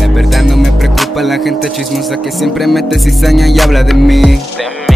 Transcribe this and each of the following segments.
La verdad no me preocupa la gente chismosa que siempre mete cizaña y habla de mí. De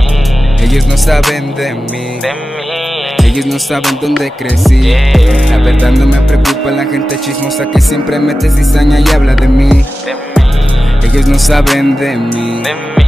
mí, Ellos no saben de mí. de mí. Ellos no saben dónde crecí. Yeah. La verdad no me preocupa la gente chismosa que siempre mete cizaña y habla de mí. De mí, Ellos no saben de mí. de mí.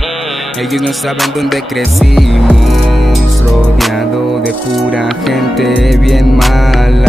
Ellos no saben dónde crecimos, rodeado de pura gente bien mala.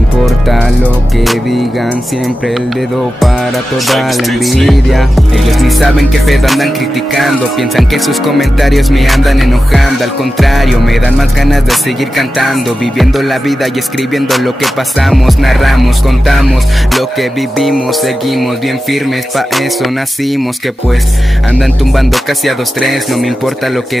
No importa lo que digan, siempre el dedo para toda la envidia. Ellos ni saben qué pedo andan criticando, piensan que sus comentarios me andan enojando. Al contrario, me dan más ganas de seguir cantando, viviendo la vida y escribiendo lo que pasamos, narramos, contamos lo que vivimos, seguimos bien firmes, pa' eso nacimos. Que pues andan tumbando casi a dos tres, no me importa lo que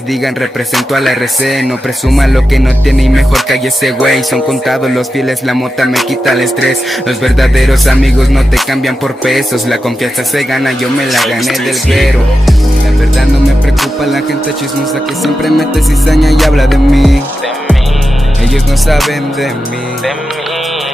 digan, represento a la RC. No presuma lo que no tiene y mejor calle ese güey. Son contados los fieles, la mota me quita el estrés. Los verdaderos amigos no te cambian por pesos, la confianza se gana, yo me la gané del guero. La verdad no me preocupa la gente chismosa que siempre mete cizaña y habla de mí. Ellos no saben de mí.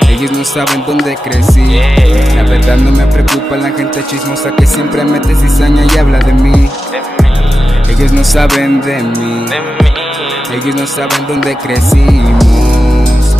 Ellos no saben dónde crecí. La verdad no me preocupa la gente chismosa que siempre mete cizaña y habla de mí. Ellos no saben de mí. Ellos no saben dónde crecimos.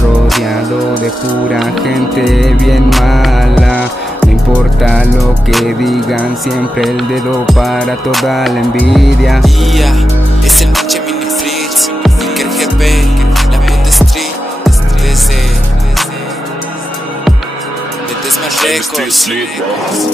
Rodeado de pura gente bien mala. No importa lo que digan, siempre el dedo para toda la envidia.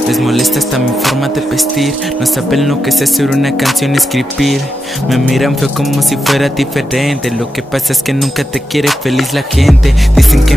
Les molesta esta mi forma de vestir. No saben lo que es hacer una canción y escribir. Me miran feo como si fuera diferente. Lo que pasa es que nunca te quiere feliz la gente. Dicen que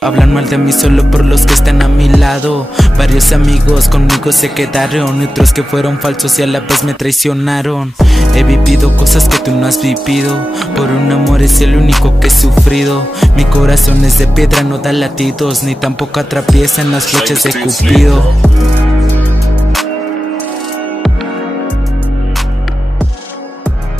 Hablan mal de mí solo por los que están a mi lado. Varios amigos conmigo se quedaron Otros que fueron falsos y a la vez me traicionaron. He vivido cosas que tú no has vivido. Por un amor es el único que he sufrido. Mi corazón es de piedra, no da latidos Ni tampoco atraviesa en las flechas de Cupido